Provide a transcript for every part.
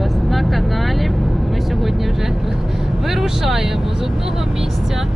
Вас на каналі. Ми сьогодні вже вирушаємо з одного місця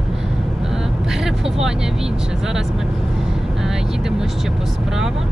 е, перебування в інше. Зараз ми е, їдемо ще по справам.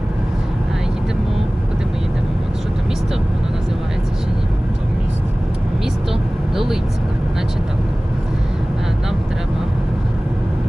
Е, Їдемо, куди ми їдемо? От що то місто воно називається чи ні? Там місто. Місто Долинська, наче так. Е, Нам треба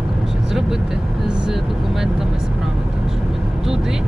коротше, зробити з документами справи. Так що ми туди,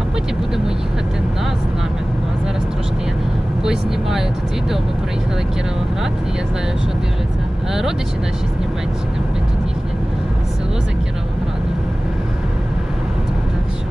а потім будемо їхати на Знам'янку. А зараз трошки я познімаю тут відео. Ми проїхали Кіровоград, і я знаю, що дивляться е, родичі наші з Німеччини. Ми тут їхнє село за Кіровоградом. Так що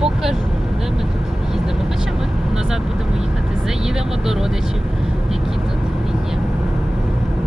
покажу, де ми тут їздимо. Хоча ми назад будемо їхати, заїдемо до родичів, які тут є.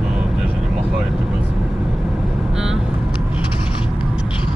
Ну, де ж не махає тебе з А,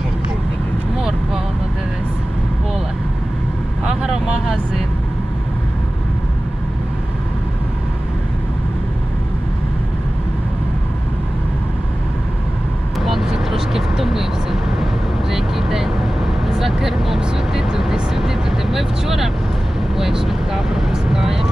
морковка. морква, воно дивись, поле. Агромагазин. Максі трошки втомився. Вже який день за кермом. Сюди, туди, сюди, туди. Ми вчора. Ой, швидка пропускає.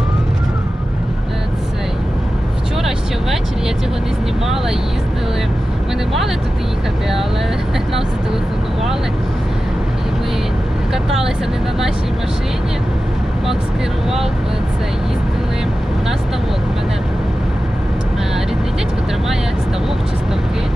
Е, Цей. Вчора ще ввечері, я цього не знімала, їздили. Ми не мали туди їхати, але нам зателефонували. І ми каталися не на нашій машині. Макс керував е, це, їздили на ставок. У мене е, рідний дядько тримає ставок чи ставки.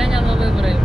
Женя ловив рибу.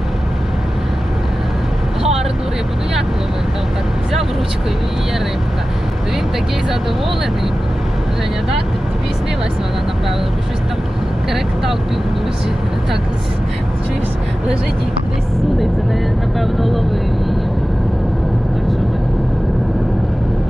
Е, Гарну рибу, ну як ловив? Там так ручкою і є рибка. Він такий задоволений. Женя, да? тобі вона, напевно, бо щось там кректав півночі. Так чуєш, лежить і кудись сунеться, напевно, ловив її. Так що ми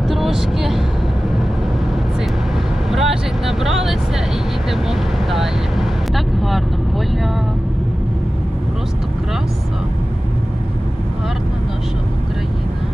трошки цих вражень набралися і їдемо далі. Так гарно, поля просто краса. Гарна наша Україна.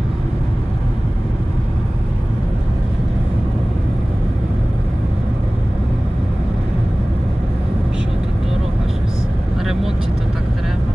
Що тут дорога щось? Ремонт чи то так треба?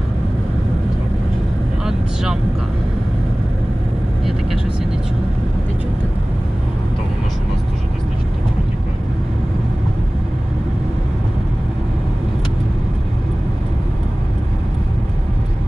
А джамка. Я таке щось і не чула. Ти чув таке? Та воно ж у нас теж десь нічого там протікає.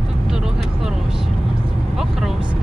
Тут дороги хороші у нас. Покровські.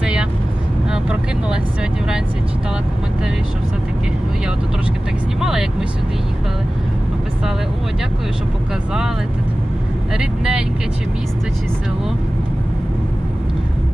Це я е, прокинулася сьогодні вранці, читала коментарі, що все-таки ну, я ото трошки так знімала, як ми сюди їхали. Написали, о, дякую, що показали тут рідненьке, чи місто, чи село.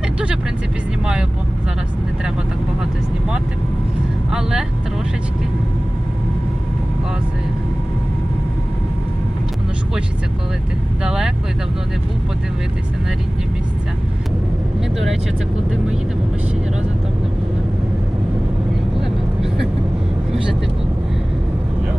Не дуже, в принципі, знімаю, бо зараз не треба так багато знімати. Але трошечки показую. Воно ж хочеться, коли ти далеко і давно не був, подивитися на рідні місця. Ми, до речі, це куди ми їдемо, ми ще ні разу там не були. Не були ми? Може ти був? Я?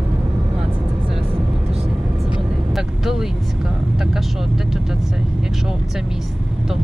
А, це ти зараз будеш дзвонити. Так, Долинська. Так а що, де тут оце? Якщо це місто,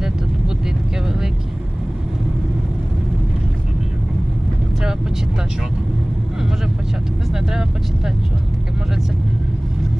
де тут будинки великі? Треба почитати. Початок. Ну, може початок. Не знаю, треба почитати, що таке. Може це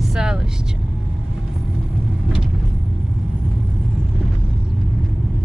селище.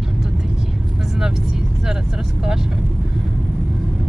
Тут такі знавці зараз розкажемо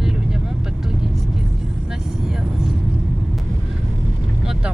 людям. О, Петунінські насіялися. От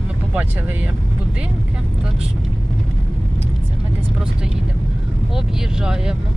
побачили є будинки, так що це ми десь просто їдемо, об'їжджаємо.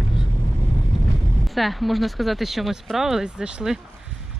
Все, можна сказати, що ми справились, зайшли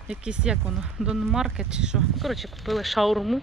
якийсь як воно, Донмаркет чи що. Коротше, купили шаурму.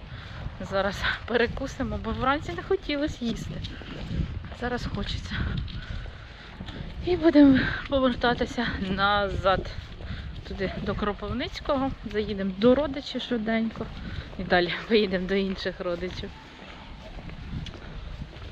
Зараз перекусимо, бо вранці не хотілося їсти. Зараз хочеться. І будемо повертатися назад. Туди до Кропивницького. Заїдемо до родичів швиденько. І далі поїдемо до інших родичів.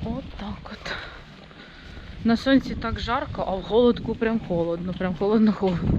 От так от. На сонці так жарко, а в голодку прям холодно, прям холодно-холодно.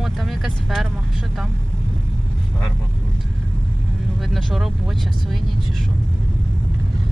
О, там якась ферма. Що там? Ферма тут. Ну, видно, що робоча, свині чи що.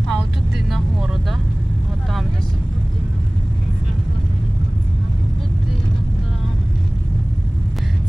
А, отут отуди нагору, да? От там десь. Будинок, да.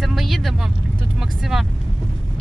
Це ми їдемо. Тут Максима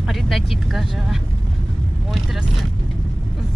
рідна тітка живе. Ой, трясе.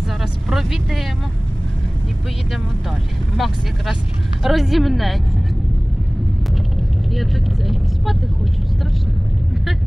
Зараз провідаємо і поїдемо далі. Макс якраз розімнеться. Я так це спати хочу, страшно.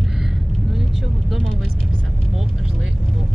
Ну нічого, вдома виспався. Можливо.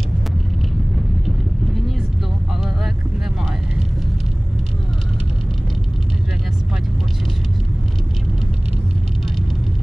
Гніздо, але лек немає. Женя спать хоче щось.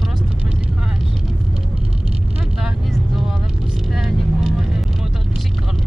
Просто позіхаєш. Ну так, гніздо, але пусте, нікого не мотоцикл.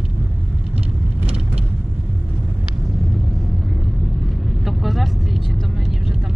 То коза стоїть, чи то мені вже там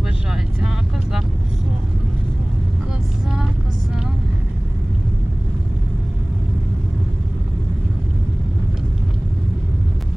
вважається. А, коза. Коза, коза.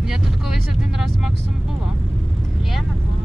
Я тут колись один раз з Максом була. Лена була.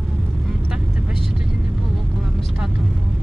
М, Так, тебе ще тоді не було, коли ми з татом були.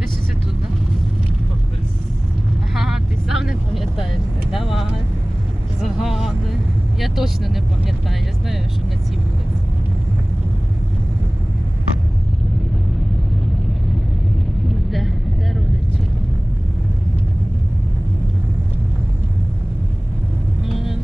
Десь оце тут, да? Ага, ти сам не пам'ятаєш. Давай. Згадуй. Я точно не пам'ятаю, я знаю, що на цій вулиці. Де? Де родичі? М,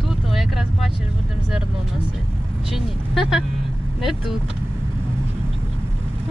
Тут, о, якраз бачиш, будемо зерно носити. Чи ні? Не тут.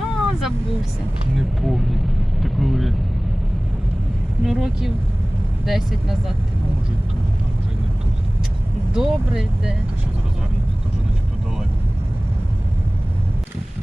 А, забувся. Не помню. Ти коли? Ну, років 10 назад ти був. Може тут, а може не тут. Добре йде. Ти щось розвернути, то вже начебто далеко.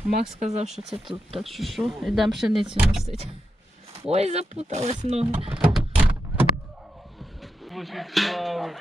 Макс сказав, що це тут. Так що що, йдемо пшеницю носити. Ой, запуталась ноги.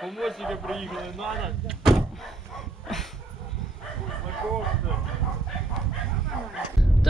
Помощники приїхали, надо.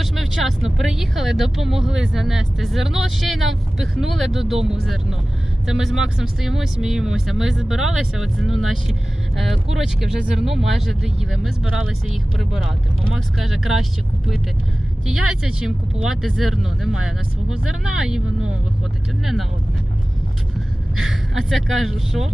Тож ми вчасно приїхали, допомогли занести зерно, ще й нам впихнули додому зерно. Це ми з Максом стоїмо і сміємося. Ми збиралися, от, ну, наші е, курочки вже зерно майже доїли. Ми збиралися їх прибирати. Бо Макс каже, краще купити ті яйця, чим купувати зерно. Немає на свого зерна і воно виходить одне на одне. А це кажу, що?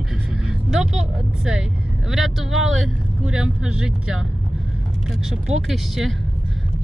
Допо... цей, врятували курям життя. Так що поки ще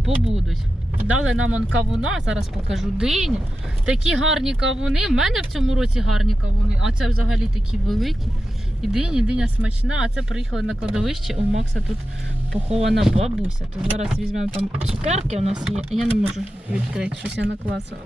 побудуть. Дали нам он кавуна, зараз покажу дині. Такі гарні кавуни. В мене в цьому році гарні кавуни, а це взагалі такі великі. І дині, диня смачна, а це приїхали на кладовище. У Макса тут похована бабуся. То зараз візьмемо там цукерки у нас є. Я не можу відкрити, щось я наклацала.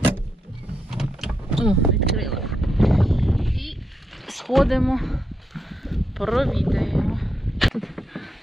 О, відкрила. І сходимо провідаємо.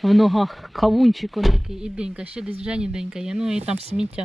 В ногах кавунчик он такий і денька, ще десь вже денька є. Ну і там сміття.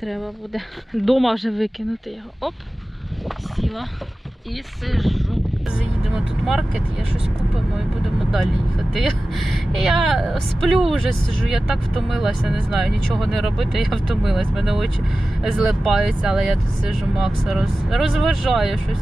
Треба буде дома вже викинути його. Оп, сіла і сижу. Заїдемо тут маркет, є щось купимо і будемо далі їхати. Я, я сплю вже сижу, я так втомилася, не знаю, нічого не робити, я втомилась, мене очі злипаються, але я тут сижу, Макса роз, розважаю щось.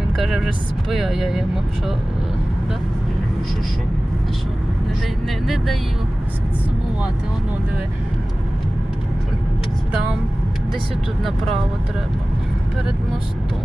Він каже, вже спи, а я йому що. е, Да? Що, що? Що? Не, не, не даю сумувати, воно диви. Там десь отут направо треба. Перед мостом.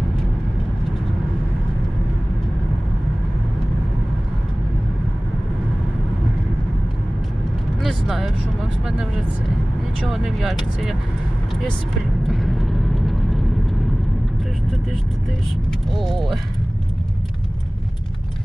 Не знаю, що Макс, в мене вже це нічого не в'яжеться. Я, я сплю. Ти ж туди ж. Ой.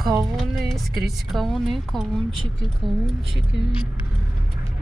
Кавуни, скрізь кавуни, кавунчики, кавунчики.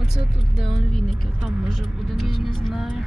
Оце тут, де он віники, там може буде, ну я не знаю.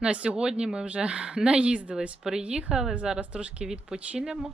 На сьогодні ми вже наїздились, приїхали. Зараз трошки відпочинемо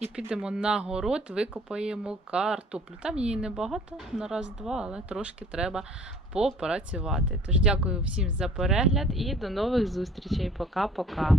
і підемо на город, викопаємо картоплю. Там її небагато, на раз-два, але трошки треба попрацювати. Тож дякую всім за перегляд і до нових зустрічей. Пока-пока.